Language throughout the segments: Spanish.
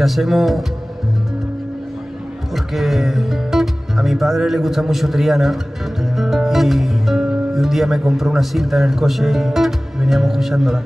que hacemos porque a mi padre le gusta mucho Triana y, un día me compró una cinta en el coche y veníamos escuchándola.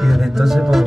Y desde entonces pues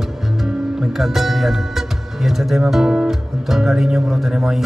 me encanta Triana. Y este tema pues, con todo el cariño pues, lo tenemos ahí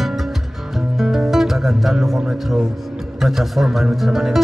para cantarlo con nuestra forma, nuestra manera.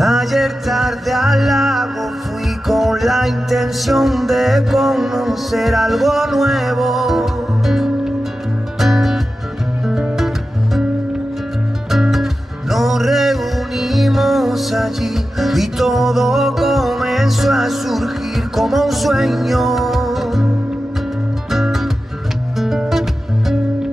Ayer tarde al lago fui con la intención de conocer algo nuevo. Nos reunimos allí y todo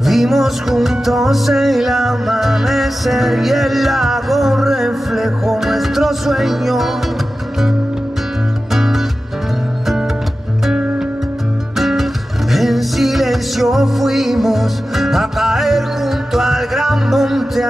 Vimos juntos el amanecer y el lago reflejó nuestro sueño.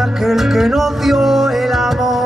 Aquel que nos dio el amor.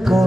Que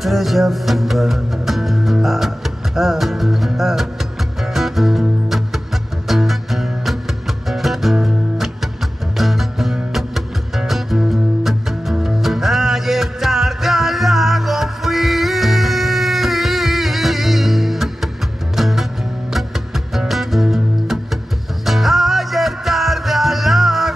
de una estrella fugaz.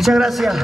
Muchas gracias.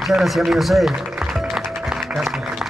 Muchas gracias, amigo C. Gracias.